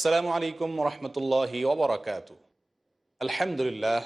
আসসালামু আলাইকুম রহমতুল্লাহি ওবরাকাত আলহামদুলিল্লাহ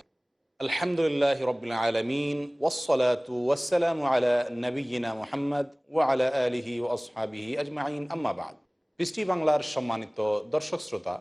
আলহামদুলিল্লাহ রবিল আলমিন ওসলাত ওয়াসালাম আলা নবীনা মোহাম্মদ ও আলা আলিহি ও আসহাবিহি আজমাইন। আম্মাবাদ পৃষ্টি বাংলার সম্মানিত দর্শক শ্রোতা,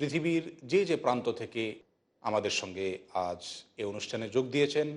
পৃথিবীর যে যে প্রান্ত থেকে আমাদের সঙ্গে আজ এই অনুষ্ঠানে যোগ দিয়েছেন,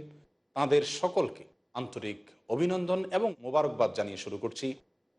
তাঁদের সকলকে আন্তরিক অভিনন্দন এবং মোবারকবাদ জানিয়ে শুরু করছি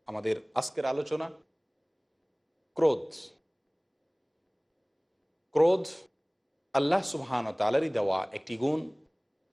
আমাদের আজকের আলোচনা, ক্রোধ ক্রোধ আল্লাহ সুবহান তালারই দেওয়া একটি গুণ,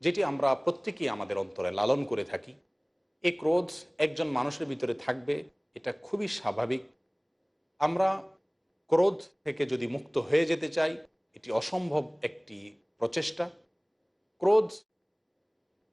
যেটি আমরা প্রত্যেকেই আমাদের অন্তরে লালন করে থাকি। এ ক্রোধ একজন মানুষের ভিতরে থাকবে, এটা খুবই স্বাভাবিক। আমরা ক্রোধ থেকে যদি মুক্ত হয়ে যেতে চাই, এটি অসম্ভব একটি প্রচেষ্টা। ক্রোধ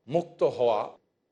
মুক্ত হওয়া,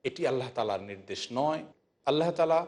এটি আল্লাহ তালার নির্দেশ নয়। আল্লাহ তালা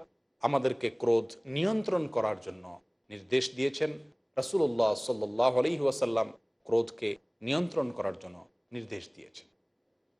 আমাদেরকে ক্রোধ নিয়ন্ত্রণ করার জন্য নির্দেশ দিয়েছেন। রাসুল্লাহ সাল্লাহ আলহি ওয়াসাল্লাম ক্রোধকে নিয়ন্ত্রণ করার জন্য নির্দেশ দিয়েছেন।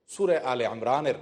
সুরে আলে আমরানের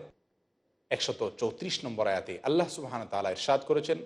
একশত চৌত্রিশ নম্বর আয়াতে আল্লাহ সুবাহান তালা ইরশাদ করেছেন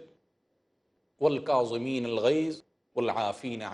ওল কাজমিন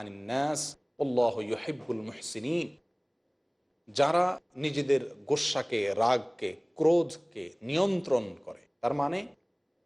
আল মুহসিনিন। যারা নিজেদের গোস্বাকে, রাগকে, ক্রোধকে নিয়ন্ত্রণ করে, তার মানে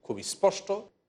খুব স্পষ্ট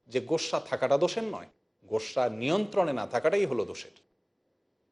যে গোস্বা থাকাটা দোষের নয়, গোস্বা নিয়ন্ত্রণে না থাকাটাই হলো দোষের।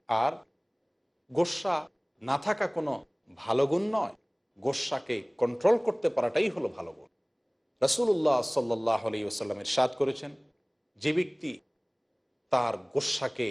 আর গোস্বা না থাকা কোনো ভালো গুণ নয়। গোস্বাকে কন্ট্রোল করতে পারাটাই হলো ভালো গুণ। রসুল্লাহ সাল্লাহ আলী ওসাল্লামের সাদ করেছেন, যে ব্যক্তি তার গোস্বাকে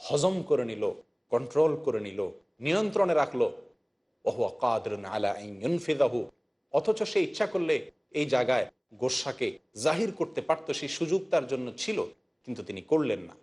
হজম করে নিল কন্ট্রোল করে নিল, নিয়ন্ত্রণে রাখল ওহ কাদর আলা ফিদাহু অথচ সে ইচ্ছা করলে এই জায়গায় গোস্বাকে জাহির করতে পারত, সেই সুযোগ তার জন্য ছিল, কিন্তু তিনি করলেন না।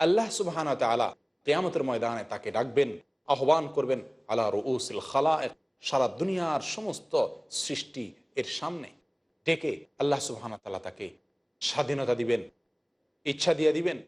আল্লাহ সুবাহানা আলা কেয়ামতের ময়দানে তাকে ডাকবেন, আহ্বান করবেন আল্লাহ রউসিল খালা সারা দুনিয়ার সমস্ত সৃষ্টি এর সামনে ডেকে আল্লাহ সুবাহানা তালা তাকে স্বাধীনতা দিবেন, ইচ্ছা দিয়ে দিবেন,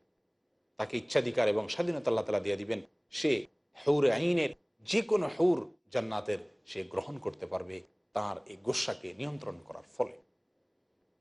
তাকে ইচ্ছাধিকার এবং স্বাধীনতা আল্লাহ তালা দিয়ে দিবেন। সে হৌর আইনের যে কোনো হৌর জান্নাতের সে গ্রহণ করতে পারবে, তার এই গোসাকে নিয়ন্ত্রণ করার ফলে।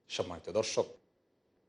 সম্মানিত দর্শক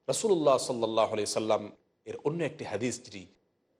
রসুল্লাহ সাল্লাহ আলি সাল্লাম এর অন্য একটি হাদিস যেটি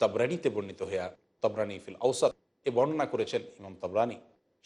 তবরানিতে বর্ণিত হইয়া তবরানি ফিল আউসাদ এ বর্ণনা করেছেন ইমাম তবরানি।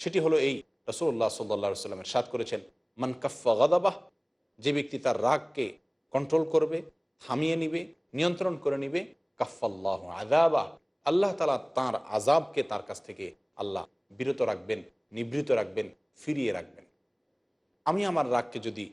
সেটি হলো এই রসুল্লাহ সাল্লাহ সাল্লামের সাদ করেছেন, মান কাফা গাদাবাহ যে ব্যক্তি তার রাগকে কন্ট্রোল করবে, থামিয়ে নিবে, নিয়ন্ত্রণ করে নিবে কাফাল্লাহ আদাবাহ আল্লাহ তালা তাঁর আজাবকে তার কাছ থেকে আল্লাহ বিরত রাখবেন, নিবৃত রাখবেন, ফিরিয়ে রাখবেন। আমি আমার রাগকে যদি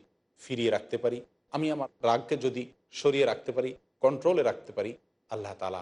ফিরিয়ে রাখতে পারি, আমি আমার রাগকে যদি সরিয়ে রাখতে পারি কন্ট্রোলে রাখতে পারি, আল্লাহ তালা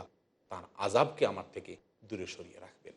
তার আজাবকে আমার থেকে দূরে সরিয়ে রাখবেন।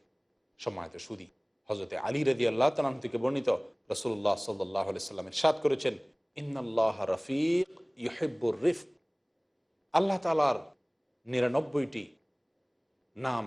সম্মানিত সুদী হজরতে আলী রদি আল্লাহ তালাম থেকে বর্ণিত রসুল্লাহ সাল্লাহ সাল্লামের সাদ করেছেন ইন্নআল্লাহ রফিক ইহেব্বুর রিফ আল্লাহ তালার নিরানব্বইটি নাম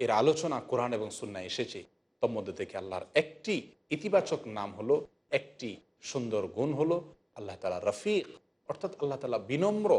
এর আলোচনা কোরআন এবং সুন্না এসেছে। তোর মধ্যে থেকে আল্লাহর একটি ইতিবাচক নাম হলো, একটি সুন্দর গুণ হলো আল্লাহ তালা রফিক। অর্থাৎ আল্লাহ তালা বিনম্র,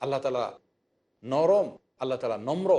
আল্লাহ তালা নরম আল্লাহ তালা নম্র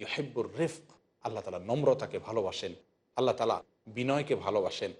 ইহেব্বুর রিফক। আল্লাহ তালা নম্রতাকে ভালোবাসেন, আল্লাহ তালা বিনয়কে ভালোবাসেন।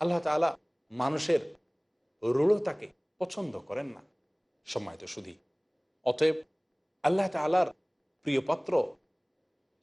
আল্লাহ তালা মানুষের রূঢ়তাকে পছন্দ করেন না সময় তো শুধু অতএব আল্লাহ তালার প্রিয় পাত্র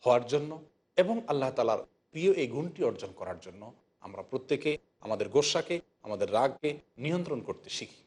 হওয়ার জন্য এবং আল্লাহ তালার প্রিয় এই গুণটি অর্জন করার জন্য আমরা প্রত্যেকে আমাদের গোসাকে আমাদের রাগকে নিয়ন্ত্রণ করতে শিখি।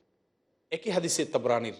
একই হাদিসে তবরানির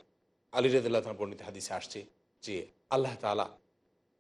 আলী রেদুল্লাহ বর্ণিত হাদিসে আসছে যে আল্লাহ তালা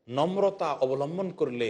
নম্রতা অবলম্বন করলে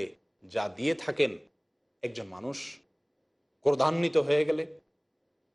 যা দিয়ে থাকেন একজন মানুষ ক্রোধান্বিত হয়ে গেলে,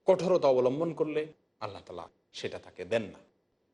কঠোরতা অবলম্বন করলে আল্লাহ তালা সেটা তাকে দেন না।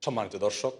সম্মানিত দর্শক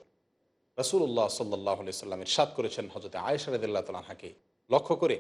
রসুল্লাহ সাল্লাহ সাল্লামের সাত করেছেন হজরত আয়সারদুল্লাহ তালাহাকে লক্ষ্য করে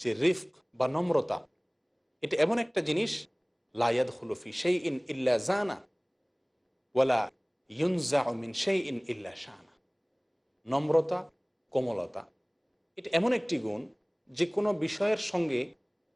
যে রিফক বা নম্রতা, এটা এমন একটা জিনিস লায়াদ হুলফি সেই ইন ইল্লা জানা ওয়ালা ইউনজা মিন সেই ইন ইল্লা শাহানা নম্রতা, কোমলতা। এটা এমন একটি গুণ, যে কোনো বিষয়ের সঙ্গে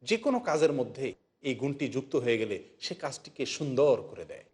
যে কোনো কাজের মধ্যে এই গুণটি যুক্ত হয়ে গেলে সে কাজটিকে সুন্দর করে দেয়।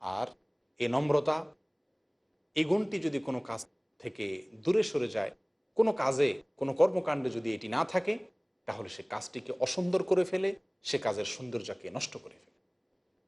আর এ নম্রতা, এই গুণটি যদি কোনো কাজ থেকে দূরে সরে যায়, কোনো কাজে, কোনো কর্মকাণ্ডে যদি এটি না থাকে, তাহলে সে কাজটিকে অসুন্দর করে ফেলে, সে কাজের সৌন্দর্যকে নষ্ট করে ফেলে।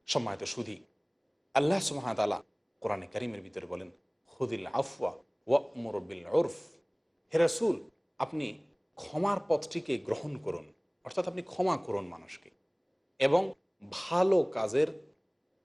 সম্মানিত সুধি, আল্লাহ সুমাতালা কোরআনে করিমের ভিতরে বলেন হুদিল আফওয়া ওয়া মুরবিল ওরফ হেরাসুল আপনি ক্ষমার পথটিকে গ্রহণ করুন, অর্থাৎ আপনি ক্ষমা করুন মানুষকে এবং ভালো কাজের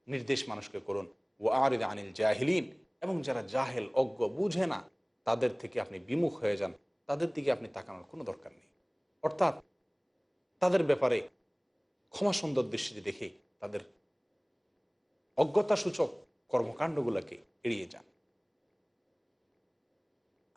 নির্দেশ মানুষকে করুন। ও আরিদ আনিল জাহিলিন, এবং যারা জাহেল, অজ্ঞ, বুঝে না, তাদের থেকে আপনি বিমুখ হয়ে যান। তাদের দিকে আপনি তাকানোর কোনো দরকার নেই। অর্থাৎ তাদের ব্যাপারে ক্ষমা সুন্দর দৃষ্টিতে দেখে তাদের অজ্ঞতাসূচক কর্মকাণ্ডগুলোকে এড়িয়ে যান।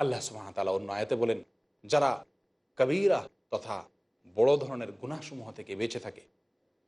আল্লাহ সুহামতালা অন্য আয়াতে বলেন, যারা কবিরা তথা বড় ধরনের গুণাসমূহ থেকে বেঁচে থাকে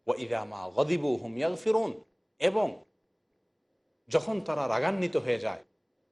ও ইরামা গদিবু হুমিয়াল ফিরুন এবং যখন তারা রাগান্বিত হয়ে যায়,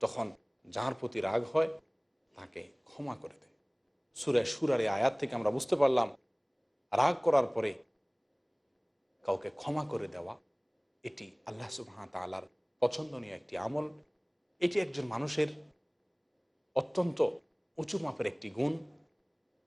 তখন যার প্রতি রাগ হয়, তাকে ক্ষমা করে দেয়। সুরে সুরার এই আয়াত থেকে আমরা বুঝতে পারলাম, রাগ করার পরে কাউকে ক্ষমা করে দেওয়া, এটি আল্লাহ সুবাহ তালার পছন্দনীয় একটি আমল। এটি একজন মানুষের অত্যন্ত উঁচু মাপের একটি গুণ।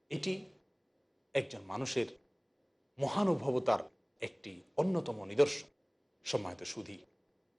এটি একজন মানুষের মহানুভবতার একটি অন্যতম নিদর্শন। সময়ত সুধি,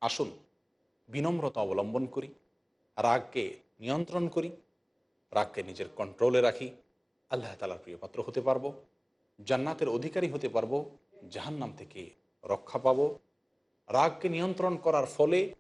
আসুন বিনম্রতা অবলম্বন করি, রাগকে নিয়ন্ত্রণ করি, রাগকে নিজের কন্ট্রোলে রাখি। আল্লাহ তালার প্রিয়পাত্র হতে পারব, জান্নাতের অধিকারী হতে পারব, জাহান্নাম থেকে রক্ষা পাব। রাগকে নিয়ন্ত্রণ করার ফলে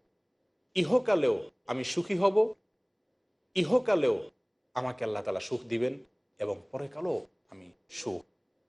ইহকালেও আমি সুখী হব ইহকালেও আমাকে আল্লাহ তালা সুখ দিবেন এবং পরেকালেও আমি সুখ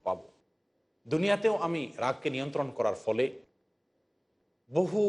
পাব। দুনিয়াতেও আমি রাগকে নিয়ন্ত্রণ করার ফলে বহু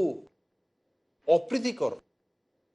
অপ্রীতিকর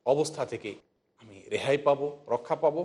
অবস্থা থেকে আমি রেহাই পাব, রক্ষা পাব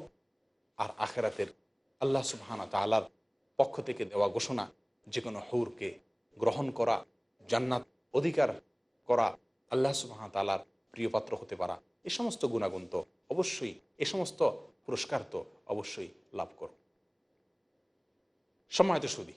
আর আখেরাতের আল্লাহ সুবহানা তালার পক্ষ থেকে দেওয়া ঘোষণা যে কোনো হৌরকে গ্রহণ করা, জান্নাত অধিকার করা, আল্লাহ সুবহানা তালার প্রিয়পাত্র হতে পারা, এ সমস্ত গুণাগুণ তো অবশ্যই এ সমস্ত পুরস্কার তো অবশ্যই লাভ করো। সময়ত সুদী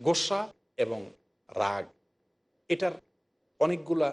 গোসা এবং রাগ, এটার অনেকগুলা,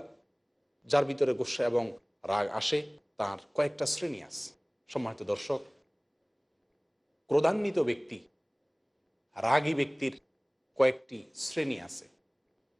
যার ভিতরে গোসা এবং রাগ আসে, তার কয়েকটা শ্রেণি আছে। সম্মানিত দর্শক, ক্রোধান্বিত ব্যক্তি, রাগী ব্যক্তির কয়েকটি শ্রেণি আছে।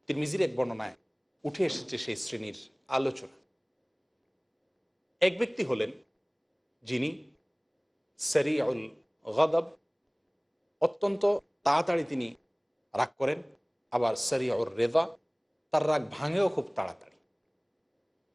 তিরমিজির এক বর্ণনায় উঠে এসেছে সেই শ্রেণির আলোচনা। এক ব্যক্তি হলেন যিনি সেরিয়াউল গদব, অত্যন্ত তাড়াতাড়ি তিনি রাগ করেন। আবার সেরিয়াউর রেদা, তার রাগ ভাঙেও খুব তাড়াতাড়ি।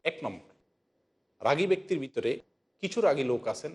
এক নম্বর, রাগী ব্যক্তির ভিতরে কিছু রাগী লোক আছেন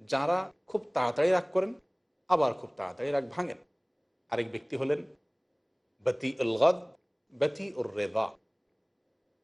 যারা খুব তাড়াতাড়ি রাগ করেন, আবার খুব তাড়াতাড়ি রাগ ভাঙেন। আরেক ব্যক্তি হলেন বতি উল গদ বতি উর রেদা।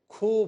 খুব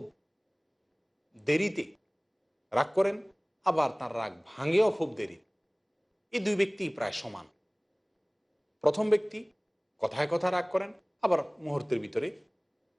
দেরিতে রাগ করেন, আবার তার রাগ ভাঙেও খুব দেরি। এই দুই ব্যক্তি প্রায় সমান। প্রথম ব্যক্তি কথায় কথা রাগ করেন, আবার মুহূর্তের ভিতরে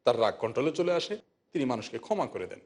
তার রাগ কন্ট্রোলে চলে আসে, তিনি মানুষকে ক্ষমা করে দেন।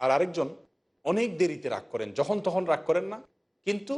আর আরেকজন অনেক দেরিতে রাগ করেন, যখন তখন রাগ করেন না, কিন্তু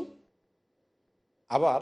আবার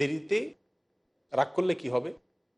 দেরিতে রাগ করলে কি হবে?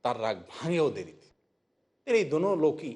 তার রাগ ভাঙেও দেরিতে। এর এই দোনো লোকই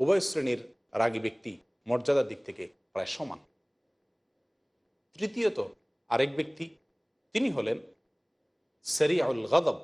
উভয় শ্রেণির রাগী ব্যক্তি মর্যাদার দিক থেকে প্রায় সমান। তৃতীয়ত, আরেক ব্যক্তি, তিনি হলেন সেরিয়াউল গদব।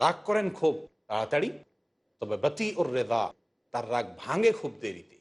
রাগ করেন খুব তাড়াতাড়ি, তবে বাতি ওর রেদা, তার রাগ ভাঙে খুব দেরিতে।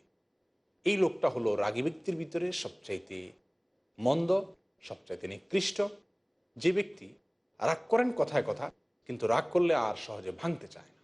এই লোকটা হলো রাগী ব্যক্তির ভিতরে সবচাইতে মন্দ, সবচাইতে নিকৃষ্ট। যে ব্যক্তি রাগ করেন কথায় কথা, কিন্তু রাগ করলে আর সহজে ভাঙতে চায় না।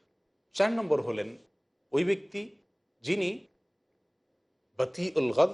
চার নম্বর হলেন ওই ব্যক্তি যিনি বাতি উল গদ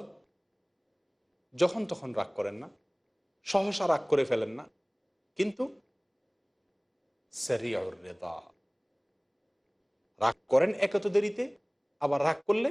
যখন তখন রাগ করেন না, সহসা রাগ করে ফেলেন না, কিন্তু রাগ করেন একত দেরিতে, আবার রাগ করলে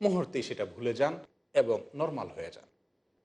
মুহূর্তেই সেটা ভুলে যান এবং নর্মাল হয়ে যান।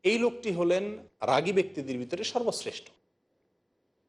এই লোকটি হলেন রাগী ব্যক্তিদের ভিতরে সর্বশ্রেষ্ঠ।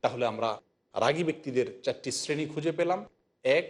তাহলে আমরা রাগী ব্যক্তিদের চারটি শ্রেণি খুঁজে পেলাম। এক,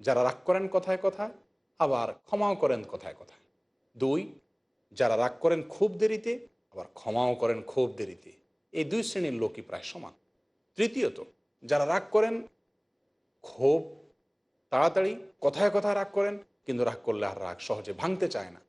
যারা রাগ করেন কথায় কথায়, আবার ক্ষমাও করেন কথায় কথায়। দুই, যারা রাগ করেন খুব দেরিতে, আবার ক্ষমাও করেন খুব দেরিতে। এই দুই শ্রেণির লোকই প্রায় সমান। তৃতীয়ত, যারা রাগ করেন খুব তাড়াতাড়ি, কথায় কথায় রাগ করেন, কিন্তু রাগ করলে আর রাগ সহজে ভাঙতে চায় না।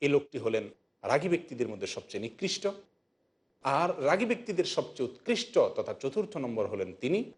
এই লোকটি হলেন রাগী ব্যক্তিদের মধ্যে সবচেয়ে নিকৃষ্ট। আর রাগী ব্যক্তিদের সবচেয়ে উৎকৃষ্ট তথা চতুর্থ নম্বর হলেন তিনি,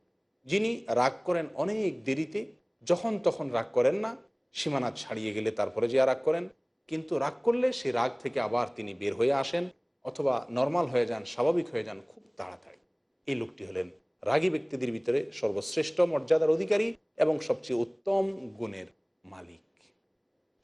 যিনি রাগ করেন অনেক দেরিতে, যখন তখন রাগ করেন না, সীমানা ছাড়িয়ে গেলে তারপরে যে রাগ করেন কিন্তু রাগ করলে সেই রাগ থেকে আবার তিনি বের হয়ে আসেন অথবা নর্মাল হয়ে যান, স্বাভাবিক হয়ে যান খুব তাড়াতাড়ি। এই লোকটি হলেন রাগী ব্যক্তিদের ভিতরে সর্বশ্রেষ্ঠ মর্যাদার অধিকারী এবং সবচেয়ে উত্তম গুণের মালিক।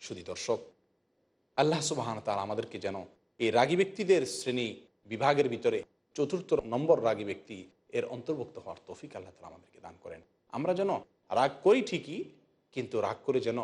শুধু দর্শক, আল্লাহ সুবাহান তার আমাদেরকে যেন এই রাগী ব্যক্তিদের শ্রেণি বিভাগের ভিতরে চতুর্থ নম্বর রাগী ব্যক্তি এর অন্তর্ভুক্ত হওয়ার তৌফিক আল্লাহ তালা আমাদেরকে দান করেন। আমরা যেন রাগ করি ঠিকই, কিন্তু রাগ করে যেন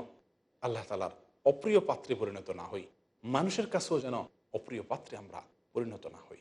আল্লাহ তালার অপ্রিয় পাত্রে পরিণত না হই। মানুষের কাছেও যেন অপ্রিয় পাত্রে আমরা পরিণত না হই।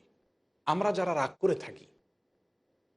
আমরা যারা রাগ করে থাকি,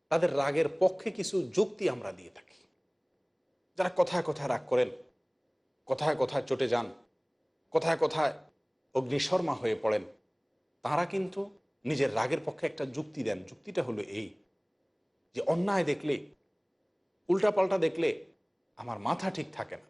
তাদের রাগের পক্ষে কিছু যুক্তি আমরা দিয়ে থাকি। যারা কথায় কথায় রাগ করেন, কথায় কথায় চটে যান, কথায় কথায় অগ্নিশর্মা হয়ে পড়েন, তারা কিন্তু নিজের রাগের পক্ষে একটা যুক্তি দেন। যুক্তিটা হলো এই যে, অন্যায় দেখলে, উল্টাপাল্টা দেখলে আমার মাথা ঠিক থাকে না।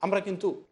আমরা কিন্তু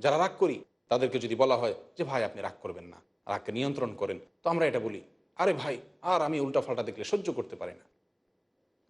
যারা রাগ করি, তাদেরকে যদি বলা হয় যে, ভাই, আপনি রাগ করবেন না, রাগকে নিয়ন্ত্রণ করেন। তো আমরা এটা বলি, আরে ভাই, আর আমি উল্টাপাল্টা দেখলে সহ্য করতে পারি না।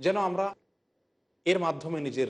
যেন আমরা এর মাধ্যমে নিজের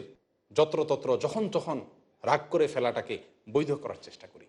যত্রতত্র যখন তখন রাগ করে ফেলাটাকে বৈধ করার চেষ্টা করি।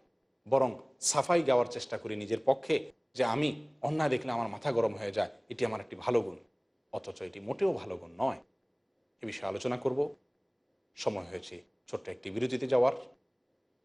বরং সাফাই গাওয়ার চেষ্টা করি নিজের পক্ষে যে, আমি অন্যায় দেখলে আমার মাথা গরম হয়ে যায়, এটি আমার একটি ভালো গুণ, অথচ এটি মোটেও ভালো গুণ নয়। এ বিষয়ে আলোচনা করব। সময় হয়েছে ছোট্ট একটি বিরতিতে যাওয়ার।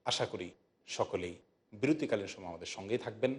আশা করি সকলেই বিরতিকালীন সময় আমাদের সঙ্গেই থাকবেন।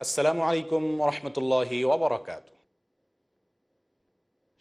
আসসালামু আলাইকুম রহমতুল্লাহি ওবরাকাত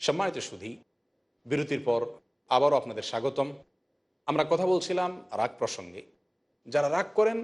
সম্মানিত সুধী, বিরতির পর আবারও আপনাদের স্বাগতম। আমরা কথা বলছিলাম রাগ প্রসঙ্গে। যারা রাগ করেন,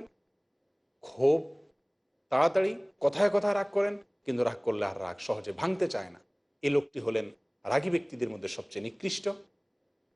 খুব তাড়াতাড়ি কথায় কথায় রাগ করেন, কিন্তু রাগ করলে আর রাগ সহজে ভাঙতে চায় না। এই লোকটি হলেন রাগী ব্যক্তিদের মধ্যে সবচেয়ে নিকৃষ্ট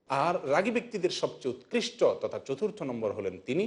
আর রাগী ব্যক্তিদের সবচেয়ে উৎকৃষ্ট তথা চতুর্থ নম্বর হলেন তিনি,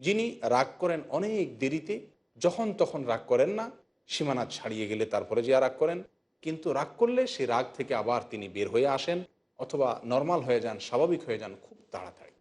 যিনি রাগ করেন অনেক দেরিতে, যখন তখন রাগ করেন না, সীমানা ছাড়িয়ে গেলে তারপরে যে রাগ করেন। কিন্তু রাগ করলে সে রাগ থেকে আবার তিনি বের হয়ে আসেন অথবা নর্মাল হয়ে যান, স্বাভাবিক হয়ে যান খুব তাড়াতাড়ি।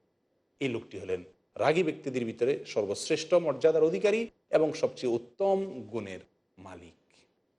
এই লোকটি হলেন রাগী ব্যক্তিদের ভিতরে সর্বশ্রেষ্ঠ মর্যাদার অধিকারী এবং সবচেয়ে উত্তম গুণের মালিক।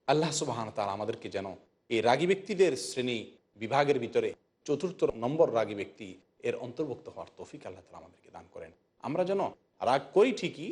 আল্লাহ সুবাহান তারা আমাদেরকে যেন এই রাগী ব্যক্তিদের শ্রেণি বিভাগের ভিতরে চতুর্থ নম্বর রাগী ব্যক্তি এর অন্তর্ভুক্ত হওয়ার তৌফিক আল্লাহ তালা আমাদেরকে দান করেন। আমরা যেন রাগ করি ঠিকই,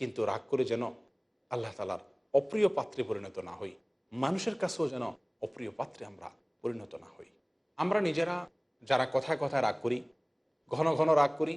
কিন্তু রাগ করে যেন আল্লাহ তালার অপ্রিয় পাত্রে পরিণত না হই। মানুষের কাছেও যেন অপ্রিয় পাত্রে আমরা পরিণত না হই। আমরা নিজেরা যারা কথায় কথায় রাগ করি, ঘন ঘন রাগ করি,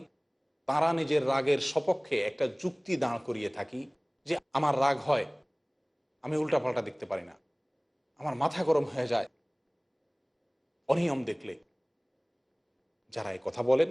তারা নিজের রাগের সপক্ষে একটা যুক্তি দাঁড় করিয়ে থাকি যে আমার রাগ হয়, আমি উল্টাপাল্টা দেখতে পারি না। আমার মাথা গরম হয়ে যায়। অনিয়ম দেখলে যারা এই কথা বলেন,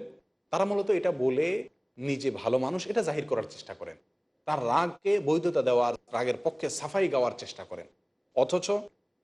তারা মূলত এটা বলে নিজে ভালো মানুষ, এটা জাহির করার চেষ্টা করেন। তার রাগকে বৈধতা দেওয়ার, রাগের পক্ষে সাফাই গাওয়ার চেষ্টা করেন। অথচ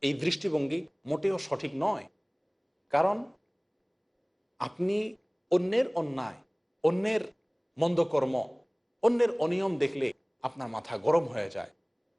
এই দৃষ্টিভঙ্গি মোটেও সঠিক নয়। কারণ আপনি অন্যের অন্যায়, অন্যের মন্দকর্ম অন্যের অনিয়ম দেখলে আপনার মাথা গরম হয়ে যায়।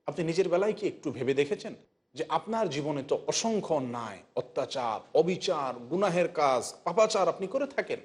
আপনি নিজের বেলায় কি একটু ভেবে দেখেছেন? যে আপনার জীবনে তো অসংখ্য অন্যায়, অত্যাচার, অবিচার, গুনাহের কাজ, পাপাচার আপনি করে থাকেন।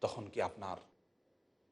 তখন কি আপনার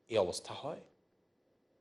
এই অবস্থা হয়?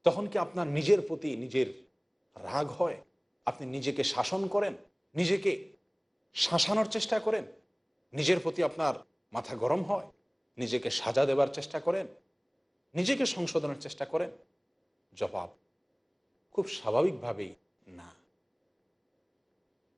তখন কি আপনার নিজের প্রতি নিজের রাগ হয়? আপনি নিজেকে শাসন করেন? নিজেকে শাসানোর চেষ্টা করেন? নিজের প্রতি আপনার মাথা গরম হয়? নিজেকে সাজা দেবার চেষ্টা করেন? নিজেকে সংশোধনের চেষ্টা করেন? জবাব খুব স্বাভাবিকভাবেই না।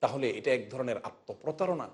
তাহলে এটা এক ধরনের আত্মপ্রতারণা।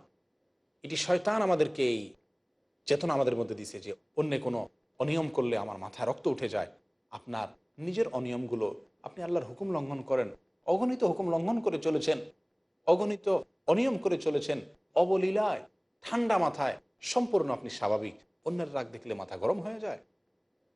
এটি শয়তান আমাদেরকে এই চেতনা আমাদের মধ্যে দিছে যে অন্য কোনো অনিয়ম করলে আমার মাথায় রক্ত উঠে যায়। আপনার নিজের অনিয়মগুলো আপনি আল্লাহর হুকুম লঙ্ঘন করেন, অগণিত হুকুম লঙ্ঘন করে চলেছেন, অগণিত অনিয়ম করে চলেছেন, অবলীলায়, ঠান্ডা মাথায়, সম্পূর্ণ আপনি স্বাভাবিক, অন্যের রাগ দেখলে মাথা গরম হয়ে যায়।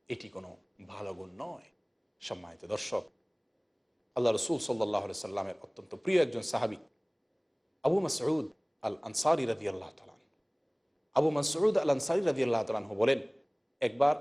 এটি কোনো ভালো গুণ নয়। সম্মানিত দর্শক, আল্লাহ রসুল সাল্লাহ সাল্লামের অত্যন্ত প্রিয় একজন সাহাবি আবু মাসউদ আল আনসারি রাদি আল্লাহ তালান আবু মাসউদ আল আনসারি রাদি আল্লাহ তালানহু বলেন, একবার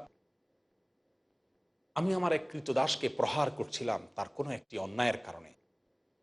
আমি আমার এক কৃতদাসকে প্রহার করছিলাম তার কোনো একটি অন্যায়ের কারণে।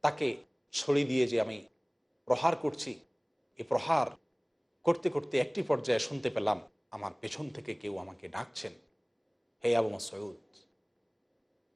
তাকে ছড়ি দিয়ে যে আমি প্রহার করছি, এ প্রহার করতে করতে একটি পর্যায়ে শুনতে পেলাম, আমার পেছন থেকে কেউ আমাকে ডাকছেন। হে আবু মাসউদ!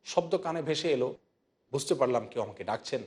শব্দ কানে ভেসে এলো, বুঝতে পারলাম কেউ আমাকে ডাকছেন,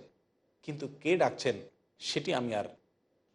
কিন্তু কে ডাকছেন সেটি আমি আর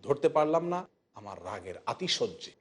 ধরতে পারলাম না, আমার রাগের আতিশয্যে।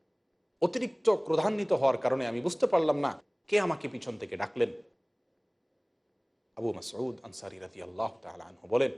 অতিরিক্ত ক্রধান্বিত হওয়ার কারণে আমি বুঝতে পারলাম না কে আমাকে পিছন থেকে ডাকলেন। আবু মাসউদ আনসারি রাজি আল্লাহ তালু বলেন,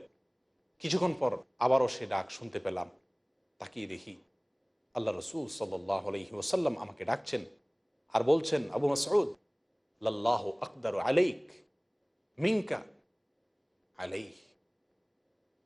কিছুক্ষণ পর আবারও সে ডাক শুনতে পেলাম। তাকিয়ে দেখি আল্লাহ রসুল সাল্লাহ আলহি ওসাল্লাম আমাকে ডাকছেন আর বলছেন, আবু মাসউদ, লাল্লাহ আকদার আলাইক মিঙ্কা আলাই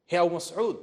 হে আবু মাসউদ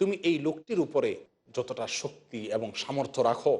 তুমি এই লোকটির উপরে যতটা শক্তি এবং সামর্থ্য রাখো,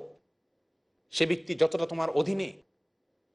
সে ব্যক্তি যতটা তোমার অধীনে,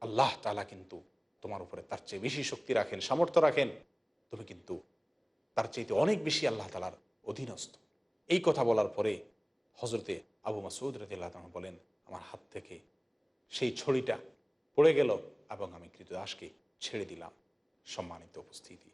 আল্লাহ তালা কিন্তু তোমার উপরে তার চেয়ে বেশি শক্তি রাখেন, সামর্থ্য রাখেন। তুমি কিন্তু তার চাইতে অনেক বেশি আল্লাহ তালার অধীনস্থ। এই কথা বলার পরে হজরতে আবু মাসুদ রদিল্লাহ বলেন, আমার হাত থেকে সেই ছড়িটা পড়ে গেল এবং আমি কৃতদাসকে ছেড়ে দিলাম। সম্মানিত উপস্থিতি,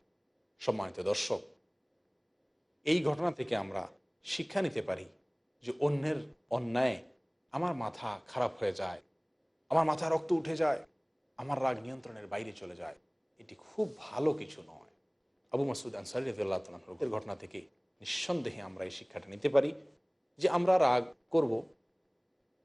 সম্মানিত দর্শক, এই ঘটনা থেকে আমরা শিক্ষা নিতে পারি যে অন্যের অন্যায় আমার মাথা খারাপ হয়ে যায়, আমার মাথা রক্ত উঠে যায়, আমার রাগ নিয়ন্ত্রণের বাইরে চলে যায়। এটি খুব ভালো কিছু নয়। আবু মাসুদ আনসারি রদুল্লাহ তালের ঘটনা থেকে নিঃসন্দেহে আমরা এই শিক্ষাটা নিতে পারি যে আমরা রাগ করব,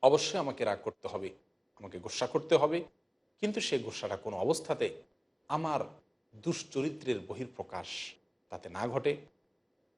অবশ্যই আমাকে রাগ করতে হবে, আমাকে গোসা করতে হবে। কিন্তু সে গোসাটা কোনো অবস্থাতে আমার দুশ্চরিত্রের বহির্প্রকাশ তাতে না ঘটে।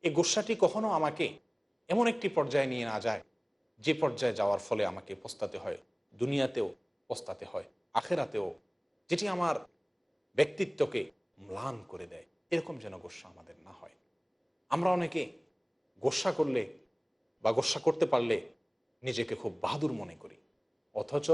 এই গোসাটি কখনো আমাকে এমন একটি পর্যায়ে নিয়ে না যায়, যে পর্যায়ে যাওয়ার ফলে আমাকে পস্তাতে হয়, দুনিয়াতেও পস্তাতে হয়, আখেরাতেও, যেটি আমার ব্যক্তিত্বকে ম্লান করে দেয়। এরকম যেন গোসা আমাদের না হয়। আমরা অনেকে গোসা করলে বা গোসা করতে পারলে নিজেকে খুব বাহাদুর মনে করি। অথচ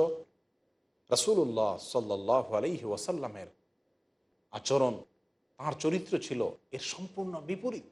রসুল্লাহ সাল্লাহ আলহি ওয়াসাল্লামের আচরণ, তাঁর চরিত্র ছিল এর সম্পূর্ণ বিপরীত।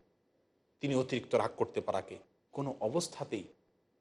তিনি অতিরিক্ত রাগ করতে পারাকে কোনো অবস্থাতেই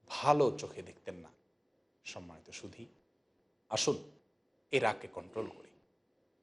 ভালো চোখে দেখতেন না। সম্মানিত শুধু আসুন এই রাগকে কন্ট্রোল করি।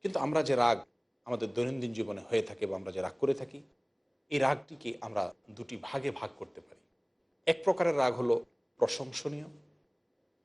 কিন্তু আমরা যে রাগ আমাদের দৈনন্দিন জীবনে হয়ে থাকে বা আমরা যে রাগ করে থাকি, এই রাগটিকে আমরা দুটি ভাগে ভাগ করতে পারি। এক প্রকারের রাগ হলো প্রশংসনীয়,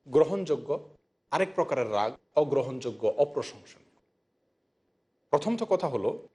গ্রহণযোগ্য, আরেক প্রকারের রাগ অগ্রহণযোগ্য, অপ্রশংসনীয়। প্রথমত কথা হলো,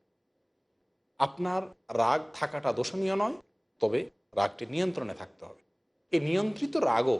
আপনার রাগ থাকাটা দোষণীয় নয়, তবে রাগটি নিয়ন্ত্রণে থাকতে হবে। এই নিয়ন্ত্রিত রাগও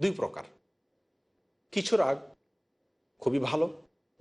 দুই প্রকার। কিছু রাগ খুবই ভালো,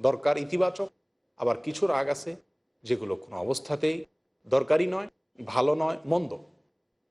দরকার ইতিবাচক, আবার কিছু রাগ আছে যেগুলো কোনো অবস্থাতেই দরকারি নয়, ভালো নয়, মন্দ।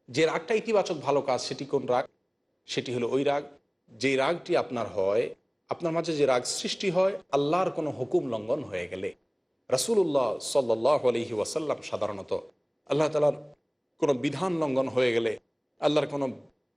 যে রাগটা ইতিবাচক ভালো কাজ, সেটি কোন রাগ? সেটি হলো ওই রাগ। যে রাগটি আপনার হয়, আপনার মাঝে যে রাগ সৃষ্টি হয়, আল্লাহর কোনো হুকুম লঙ্ঘন হয়ে গেলে। রাসুল্লাহ সাল্লাহ আলহি ওয়াসাল্লাম সাধারণত আল্লাহ তালার কোনো বিধান লঙ্ঘন হয়ে গেলে, আল্লাহর কোনো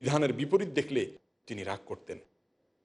বিধানের বিপরীত দেখলে তিনি রাগ করতেন।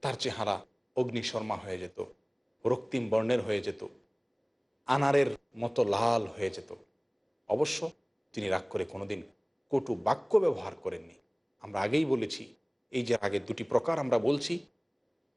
তার চেহারা অগ্নিশর্মা হয়ে যেত, রক্তিম বর্ণের হয়ে যেত, আনারের মতো লাল হয়ে যেত। অবশ্য তিনি রাগ করে কোনোদিন কটু বাক্য ব্যবহার করেননি। আমরা আগেই বলেছি, এই যে রাগের দুটি প্রকার আমরা বলছি,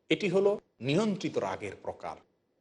এটি হলো নিয়ন্ত্রিত রাগের প্রকার,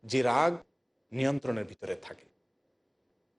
যে রাগ নিয়ন্ত্রণের ভিতরে থাকে।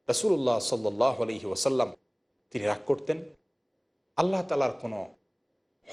রসুল্লাহ সাল্লাহ আলহি ওসাল্লাম তিনি রাগ করতেন। আল্লাহ তালার কোনো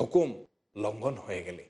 হুকুম লঙ্ঘন হয়ে গেলে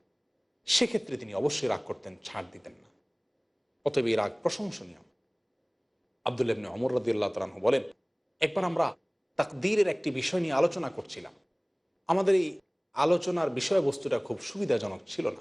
সেক্ষেত্রে তিনি অবশ্যই রাগ করতেন, ছাড় দিতেন না। অতএব এই রাগ প্রশংসনীয়। আবদুল্লাবনে অমর রদুল্লাহ তালাহ বলেন, একবার আমরা তাকদীরের একটি বিষয় নিয়ে আলোচনা করছিলাম। আমাদের এই আলোচনার বিষয়বস্তুটা খুব সুবিধাজনক ছিল না।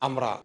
আমরা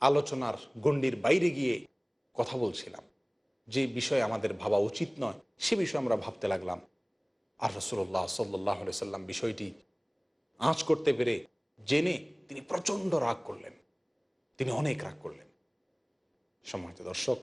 আলোচনার গণ্ডির বাইরে গিয়ে কথা বলছিলাম। যে বিষয় আমাদের ভাবা উচিত নয়, সে বিষয়ে আমরা ভাবতে লাগলাম। আর রসুল্লাহ সাল্লাহ সাল্লাম বিষয়টি আঁচ করতে পেরে জেনে তিনি প্রচণ্ড রাগ করলেন। তিনি অনেক রাগ করলেন। সম্মানিত দর্শক,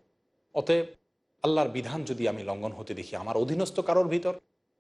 অতএব আল্লাহর বিধান যদি আমি লঙ্ঘন হতে দেখি আমার অধীনস্থ কারোর ভিতর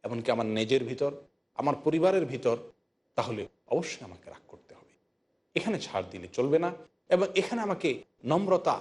এমনকি আমার নিজের ভিতর, আমার পরিবারের ভিতর, তাহলে অবশ্যই আমাকে রাগ করতে হবে। এখানে ছাড় দিলে চলবে না এবং এখানে আমাকে নম্রতা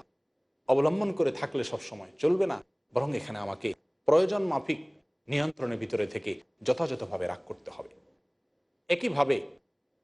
অবলম্বন করে থাকলে সব সময় চলবে না, বরং এখানে আমাকে প্রয়োজন মাফিক নিয়ন্ত্রণের ভিতরে থেকে যথাযথভাবে রাগ করতে হবে। একইভাবে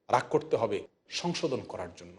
রাগ করতে হবে সংশোধন করার জন্য।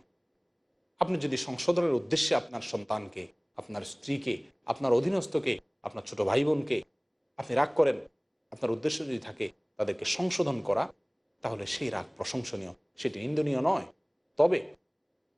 আপনি যদি সংশোধনের উদ্দেশ্যে আপনার সন্তানকে, আপনার স্ত্রীকে, আপনার অধীনস্থকে, আপনার ছোট ভাই বোনকে আপনি রাগ করেন, আপনার উদ্দেশ্য যদি থাকে তাদেরকে সংশোধন করা, তাহলে সেই রাগ প্রশংসনীয়, সেটি নিন্দনীয় নয়। তবে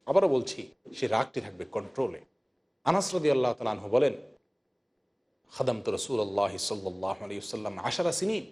আবারও বলছি, সে রাগটি থাকবে কন্ট্রোলে আনাসরদি আল্লাহ তালাহ বলেন খাদাম তো রসুল্লাহ সাল্লাহ আলিয়াল্লাম আশারা সিনিন।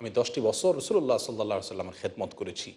আমি দশটি বছর রসুল্লাহ সাল্লাহ সাল্লামের খেদমত করেছি,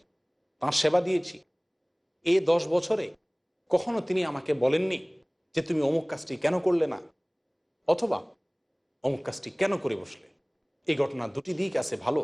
তাঁর সেবা দিয়েছি। এ দশ বছরে কখনো তিনি আমাকে বলেননি যে তুমি অমুক কাজটি কেন করলে না, অথবা অমুক কাজটি কেন করে বসলে? এই ঘটনা দুটি দিক আছে ভালো।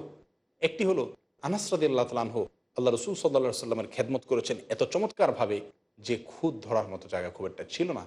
একটি হলো আনাসরাদ আল্লাহ তালাহ আল্লাহ রসুল সাল্লা সাল্লামের খেদমত করেছেন এত চমৎকারভাবে যে খুদ ধরার মতো জায়গা খুব একটা ছিল না।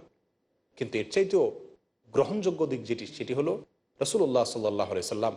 কিন্তু এর চাইতেও গ্রহণযোগ্য দিক যেটি, সেটি হলো রসুল্লাহ সাল্লাহ সাল্লাম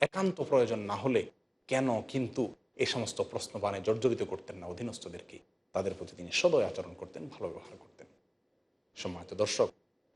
একান্ত প্রয়োজন না হলে কেন কিন্তু এই সমস্ত প্রশ্ন বানে জর্জরিত করতেন না, অধীনস্থদেরকে। তাদের প্রতি তিনি সদয় আচরণ করতেন, ভালো ব্যবহার করতেন। সম্মানিত দর্শক,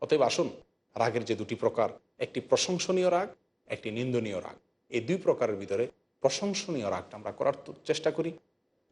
অতএব আসুন, রাগের যে দুটি প্রকার, একটি প্রশংসনীয় রাগ, একটি নিন্দনীয় রাগ। এই দুই প্রকারের ভিতরে প্রশংসনীয় রাগটা আমরা করার চেষ্টা করি।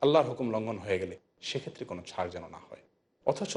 আল্লাহর হুকুম লঙ্ঘন হয়ে গেলে সেক্ষেত্রে কোনো ছাড় যেন না হয়। অথচ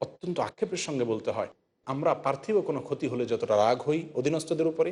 অত্যন্ত আক্ষেপের সঙ্গে বলতে হয় আমরা পার্থিব কোনো ক্ষতি হলে যতটা রাগ হই অধীনস্থদের উপরে,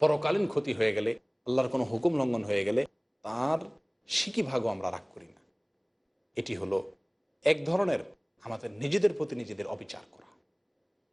পরকালীন ক্ষতি হয়ে গেলে, আল্লাহর কোনো হুকুম লঙ্ঘন হয়ে গেলে, তার সিকি ভাগও আমরা রাগ করি না। এটি হলো এক ধরনের আমাদের নিজেদের প্রতি নিজেদের অবিচার করা।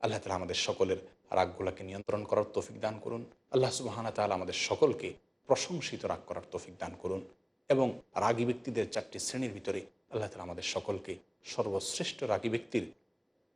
আল্লাহ তালা আমাদের সকলের রাগগুলোকে নিয়ন্ত্রণ করার তৌফিক দান করুন। আল্লাহ সুবাহানা তালা আমাদের সকলকে প্রশংসিত রাগ করার তৌফিক দান করুন এবং রাগী ব্যক্তিদের চারটি শ্রেণির ভিতরে আল্লাহ তালা আমাদের সকলকে সর্বশ্রেষ্ঠ রাগী ব্যক্তির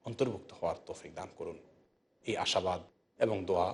অন্তর্ভুক্ত হওয়ার তৌফিক দান করুন। এই আশাবাদ এবং দোয়া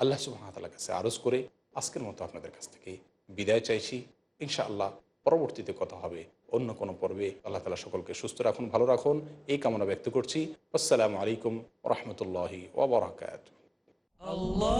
আল্লাহ সুবাহতালার কাছে আরজ করে আজকের মতো আপনাদের কাছ থেকে বিদায় চাইছি। ইনশাআল্লাহ পরবর্তীতে কথা হবে অন্য কোনো পর্বে। আল্লাহ তালা সকলকে সুস্থ রাখুন ভালো রাখুন। এই কামনা ব্যক্ত করছি। আসসালামু আলাইকুম রহমতুল্লাহি ওবরাকাত Allah,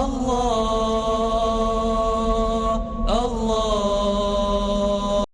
Allah.